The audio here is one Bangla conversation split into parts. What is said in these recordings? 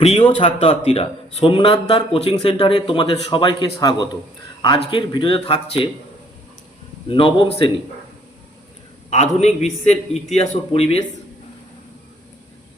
প্রিয় ছাত্রছাত্রীরা সোমনাথদার কোচিং সেন্টারে তোমাদের সবাইকে স্বাগত। আজকের ভিডিওতে থাকছে নবম শ্রেণি। আধুনিক বিশ্বের ইতিহাস ও পরিবেশ।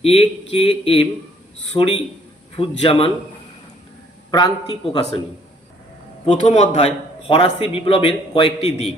A K M Sharifuzzaman Pranti প্রকাশনী। প্রথম অধ্যায়, ফরাসি বিপ্লবের কয়েকটি দিক।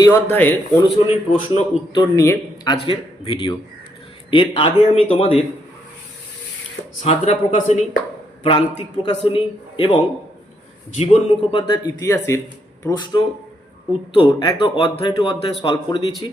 এই অধ্যায়ের অনুসরণী প্রশ্ন উত্তর নিয়ে আজকের ভিডিও। এর আগে আমি তোমাদের সাঁতরা প্রকাশনী, প্রান্তিক প্রকাশনী এবং জীবন মুখোপাধ্যায়ের ইতিহাসের প্রশ্ন, উত্তর একদম অধ্যায় টু অধ্যায় সলভ করে দিয়েছি।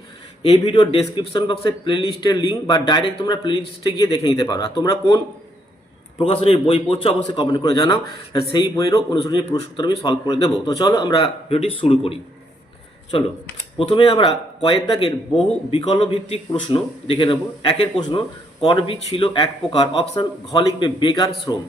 এই ভিডিওর ডেসক্রিপশন বক্সে প্লেলিস্টের লিঙ্ক বা ডাইরেক্ট তোমরা প্লেলিস্টে গিয়ে দেখে নিতে পারো। আর তোমরা কোন প্রকাশনীর বই পড়ছো অবশ্যই কমেন্ট করে জানাও। সেই বইয়েরও অনুসরণী প্রশ্ন উত্তর আমি সলভ করে দেবো। তো চলো আমরা ভিডিওটি শুরু করি। চলো, প্রথমে আমরা কয়েক দাগের বহু বিকল্প ভিত্তিক প্রশ্ন দেখে নেব। একের প্রশ্ন করবি ছিল এক প্রকার। অপশন, ঘ লিখবে বেগার শ্রম।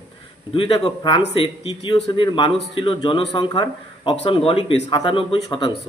দুই, দেখো, ফ্রান্সে তৃতীয় শ্রেণির মানুষ ছিল জনসংখ্যার। অপশন গ লিখবে সাতানব্বই শতাংশ।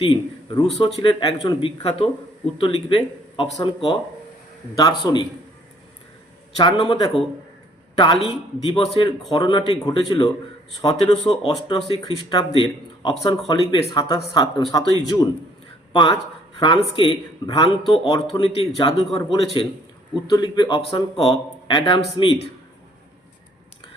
তিন, রুশো ছিলেন একজন বিখ্যাত। উত্তর লিখবে অপশন, ক, দার্শনিক। চার নম্বর, দেখো, টালি দিবসের ঘটনাটি ঘটেছিল সতেরোশো অষ্টআশি খ্রিস্টাব্দের। অপশান খ লিখবে সাতাশ সাতই জুন। পাঁচ, ফ্রান্সকে ভ্রান্ত অর্থনীতির জাদুঘর বলেছেন। উত্তর লিখবে অপশান ক, অ্যাডাম স্মিথ।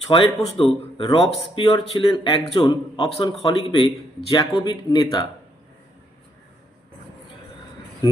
ছয়ের প্রশ্ন রবস্পিয়র ছিলেন একজন, অপশান খ লিখবে জ্যাকোবিট নেতা।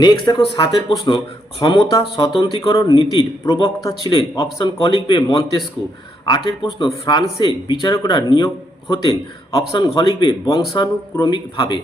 নেক্সট দেখো, সাতের প্রশ্ন, ক্ষমতা স্বতন্ত্রীকরণ নীতির প্রবক্তা ছিলেন, অপশন ক লিখবে মন্তেস্কু। আটের প্রশ্ন, ফ্রান্সে বিচারকরা নিয়োগ হতেন, অপশান ঘ লিখবে বংশানুক্রমিকভাবে।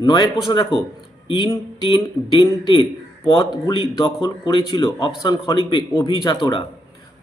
নয়ের প্রশ্ন দেখো ইন টেন ডেন্টের পদগুলি দখল করেছিল অপশান খ লিখবে অভিজাতরা।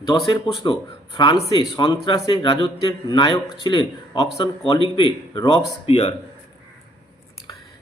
দশের প্রশ্ন, ফ্রান্সে সন্ত্রাসে রাজত্বের নায়ক ছিলেন অপশান ক লিখবে রবস্পিয়ার।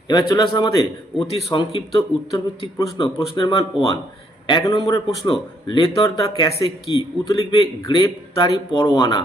এবার চলে আসে আমাদের অতি সংক্ষিপ্ত উত্তরভিত্তিক প্রশ্ন, প্রশ্নের মান ওয়ান এক নম্বরের প্রশ্ন, লেতর দ্য ক্যাসে কি? উত্তর লিখবে, গ্রেপ্তারি পরোয়ানা।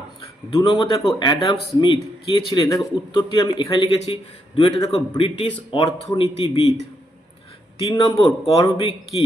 দু নম্বর দেখো, অ্যাডাম স্মিথ কে ছিলেন? দেখো, উত্তরটি আমি এখানে লিখেছি। দুইটা দেখো, ব্রিটিশ অর্থনীতিবিদ। তিন নম্বর, করবি কি?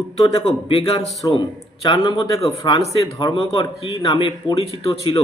উত্তর দেখো, বেগার শ্রম। চার নম্বর দেখো, ফ্রান্সে ধর্মকর কি নামে পরিচিত ছিল?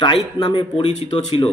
টাইট নামে পরিচিত ছিল।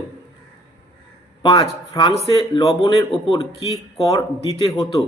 পাঁচ, ফ্রান্সে লবণের ওপর কি কর দিতে হতো?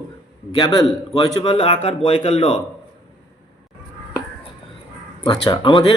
গ্যাবেল, গয়চপাল আকার, বয়কাল ল। আচ্ছা আমাদের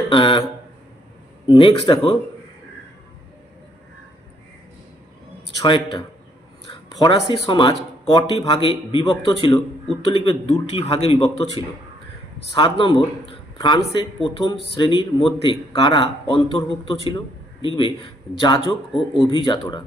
নেক্সট দেখো। ছয়েরটা, ফরাসি সমাজ কটি ভাগে বিভক্ত ছিল? উত্তর লিখবে দুটি ভাগে বিভক্ত ছিল। সাত নম্বর, ফ্রান্সে প্রথম শ্রেণির মধ্যে কারা অন্তর্ভুক্ত ছিল? লিখবে যাজক ও অভিজাতরা।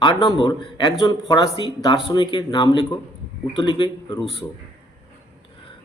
আট নম্বর, একজন ফরাসি দার্শনিকের নাম লেখো। উত্তর লিখবে রুশো।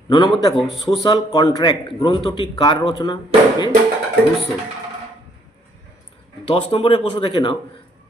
ন নম্বর দেখো, সোশ্যাল কন্ট্রাক্ট গ্রন্থটি কার রচনা? রুশো। দশ নম্বরের প্রশ্ন দেখে নাও।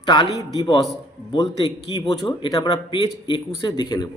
টালি দিবস বলতে কি বোঝো, এটা আমরা পেজ একুশে দেখে নেব।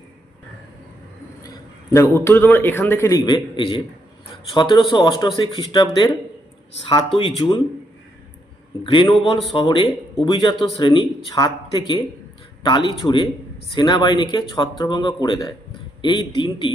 দেখো, উত্তরে তোমরা এখান থেকে লিখবে, এই যে, সতেরোশো অষ্টআশি খ্রিস্টাব্দের সাতই জুন, গ্রেনোবল শহরে অভিজাত শ্রেণি ছাদ থেকে টালি ছুঁড়ে সেনাবাহিনীকে ছত্রভঙ্গ করে দেয়। এই দিনটি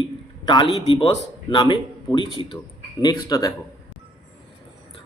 টালি দিবস নামে পরিচিত। নেক্সটটা দেখো।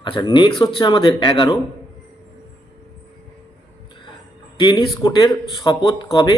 আচ্ছা নেক্সট হচ্ছে আমাদের এগারো। টেনিস কোর্টের শপথ কবে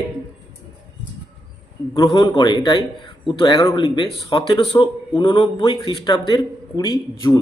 গ্রহণ করে? এটাই উত্তর এগারো লিখবে, সতেরোশো উননব্বই খ্রিস্টাব্দের কুড়ি জুন।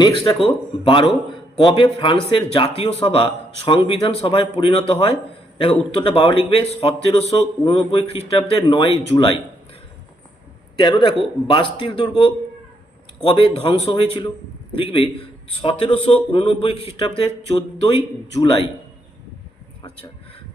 নেক্সট দেখো, বারো, কবে ফ্রান্সের জাতীয় সভা সংবিধান সভায় পরিণত হয়? দেখো, উত্তরটা বারো লিখবে, সতেরোশো উননব্বই খ্রিস্টাব্দের নয় জুলাই। তেরো দেখো বাস্তিল দুর্গ কবে ধ্বংস হয়েছিল? লিখবে সতেরোশো উননব্বই খ্রিস্টাব্দের চোদ্দোই জুলাই। আচ্ছা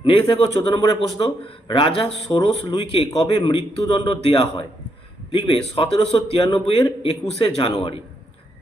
নেক্সট দেখো চোদ্দ নম্বরের প্রশ্ন। রাজা সোরস লুইকে কবে মৃত্যুদণ্ড দেয়া হয়? লিখবে সতেরোশো তিরানব্বইয়ের একুশে জানুয়ারি।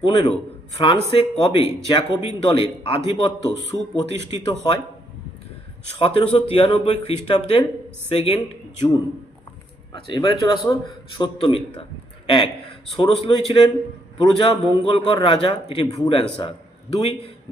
পনেরো, ফ্রান্সে কবে জ্যাকোবিন দলের আধিপত্য সুপ্রতিষ্ঠিত হয়? সতেরোশো তিরানব্বই খ্রিস্টাব্দের সেকেন্ড জুন। আচ্ছা এবারে চলে আসো সত্য মিথ্যা। এক ষোড়শলই ছিলেন প্রজা মঙ্গলকর রাজা, এটি ভুল অ্যান্সার দুই,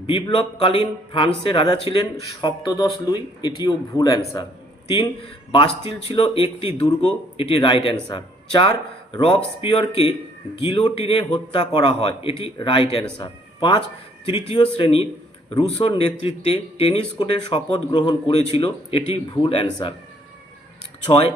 বিপ্লবকালীন ফ্রান্সের রাজা ছিলেন সপ্তদশ লুই, এটিও ভুল অ্যান্সার তিন, বাস্তিল ছিল একটি দুর্গ, এটি রাইট অ্যান্সার চার, রবস্পিয়রকে গিলোটিনে হত্যা করা হয়, এটি রাইট অ্যান্সার পাঁচ, তৃতীয় শ্রেণির রুশোর নেতৃত্বে টেনিস কোর্টের শপথ গ্রহণ করেছিল, এটি ভুল অ্যান্সার ছয়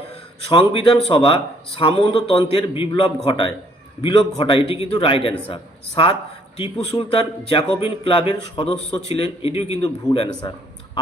সংবিধান সভা সামন্ততন্ত্রের বিপ্লব ঘটায়। বিলোপ ঘটায়, এটি কিন্তু রাইট অ্যান্সার সাত, টিপু সুলতান জ্যাকবিন ক্লাবের সদস্য ছিলেন, এটিও কিন্তু ভুল অ্যান্সার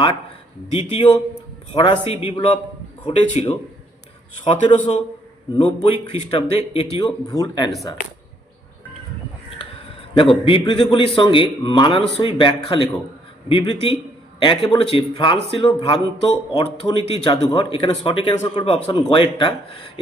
আট, দ্বিতীয় ফরাসি বিপ্লব ঘটেছিল সতেরোশো নব্বই খ্রিস্টাব্দে, এটিও ভুল অ্যান্সার দেখো, বিবৃতিগুলির সঙ্গে মানানসই ব্যাখ্যা লেখো। বিবৃতি একে বলেছে ফ্রান্স ছিল ভ্রান্ত অর্থনীতি জাদুঘর। এখানে সঠিক অ্যান্সার করবে অপশান গয়েরটা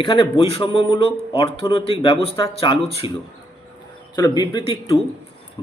এখানে বৈষম্যমূলক অর্থনৈতিক ব্যবস্থা চালু ছিল। চলো বিবৃতি একটু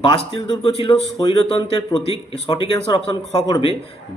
বাস্তিল দুর্গ ছিল স্বৈরতন্ত্রের প্রতীক। সঠিক অ্যান্সার অপশান খ করবে,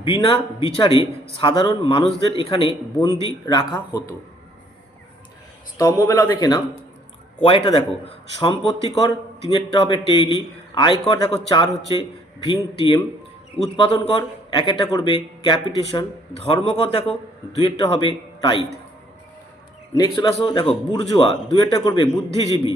বিনা বিচারে সাধারণ মানুষদের এখানে বন্দি রাখা হতো। স্তম্ভবেলা দেখে না কয়টা দেখো, সম্পত্তিকর, তিনেরটা হবে টেইলি। আয়কর দেখো চার হচ্ছে ভিংটিএম উৎপাদন কর, এক একটা করবে ক্যাপিটেশন। ধর্মকর দেখো দুয়েরটা হবে টাইট নেক্সট চলে আসো, দেখো বুর্জুয়া দুয়েরটা করবে বুদ্ধিজীবী।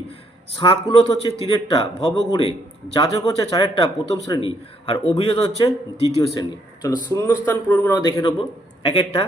সাঁকুলত হচ্ছে তিনেরটা ভবঘুরে। যাজক হচ্ছে চারেরটা প্রথম শ্রেণি। আর অভিজাত হচ্ছে দ্বিতীয় শ্রেণি। চলো শূন্যস্থান পূরণগুলো দেখে নেব। এক একটা।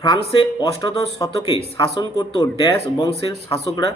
ফ্রান্সে অষ্টাদশ শতকে শাসন করত ড্যাশ বংশের শাসকরা।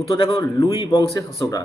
উত্তর দেখো, লুই বংশের শাসকরা।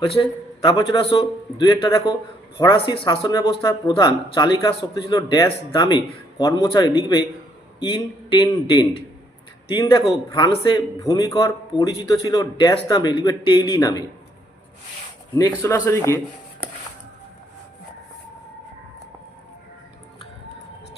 হয়েছে? তারপর চলে আসো দুয়েরটা দেখো ফরাসি শাসন ব্যবস্থার প্রধান চালিকা শক্তি ছিল ড্যাশ দামে কর্মচারী লিখবে ইনটেনডেন্ট। তিন দেখো, ফ্রান্সে ভূমিকর পরিচিত ছিল ড্যাশ নামে লিখবে টেইলি নামে। নেক্সট চলে আসো দিকে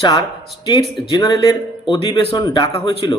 চার, স্টেটস জেনারেলের অধিবেশন ডাকা হয়েছিল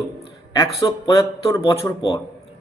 একশো পঁচাত্তর বছর পর।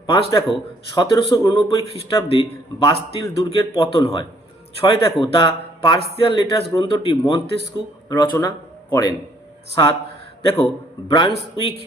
পাঁচ দেখো, সতেরোশো উননব্বই খ্রিস্টাব্দে বাস্তিল দুর্গের পতন হয়। ছয় দেখো, দ্য পার্সিয়াল লেটার্স গ্রন্থটি মন্তেস্কু রচনা করেন। সাত, দেখো, ব্রান্সউইক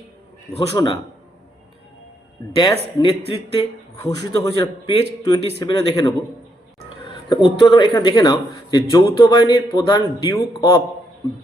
ঘোষণা। ড্যাশ নেতৃত্বে ঘোষিত হয়েছিল, পেজ টোয়েন্টি সেভেনে দেখে নেব। উত্তর এখানে দেখে নাও যে যৌথ বাহিনীর প্রধান ডিউক অফ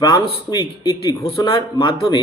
ব্রান্সউইক একটি ঘোষণার মাধ্যমে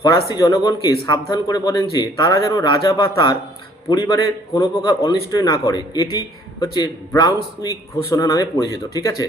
ফরাসি জনগণকে সাবধান করে বলেন যে, তারা যেন রাজা বা তার পরিবারের কোনো প্রকার অনিষ্টই না করে। এটি হচ্ছে ব্রাউন সুইক ঘোষণা নামে পরিচিত, ঠিক আছে?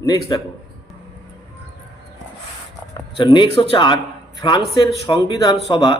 নেক্সট দেখো। আচ্ছা নেক্সট হচ্ছে আট। ফ্রান্সের সংবিধান সভা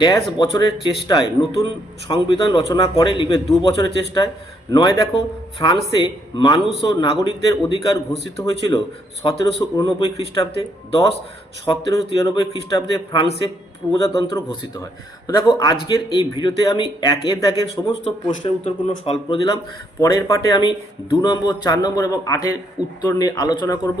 ড্যাশ বছরের চেষ্টায় নতুন সংবিধান রচনা করে লিখবে দু বছরের চেষ্টায়। নয় দেখো, ফ্রান্সে মানুষ ও নাগরিকদের অধিকার ঘোষিত হয়েছিল সতেরোশো উননব্বই খ্রিস্টাব্দে। দশ, সতেরোশো তিরানব্বই খ্রিস্টাব্দে ফ্রান্সে প্রজাতন্ত্র ঘোষিত হয়। তো দেখো, আজকের এই ভিডিওতে আমি একের দাগের সমস্ত প্রশ্নের উত্তরগুলো সলভ করে দিলাম। পরের পার্টে আমি দু নম্বর, চার নম্বর এবং আটের উত্তর নিয়ে আলোচনা করব।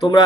তোমরা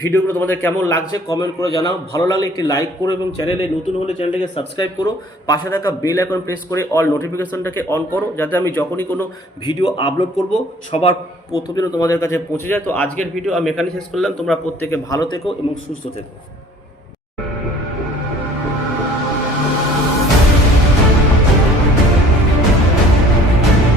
ভিডিওগুলো তোমাদের কেমন লাগছে কমেন্ট করে জানাও। ভালো লাগলে একটি লাইক করো এবং চ্যানেলে নতুন হলে চ্যানেলটাকে সাবস্ক্রাইব করো। পাশে থাকা বেল আইকন প্রেস করে অল নোটিফিকেশনটাকে অন করো, যাতে আমি যখনই কোনো ভিডিও আপলোড করব, সবার প্রথম যেন তোমাদের কাছে পৌঁছে যায়। তো আজকের ভিডিও আমি এখানে শেষ করলাম। তোমরা প্রত্যেকে ভালো থেকো এবং সুস্থ থেকো।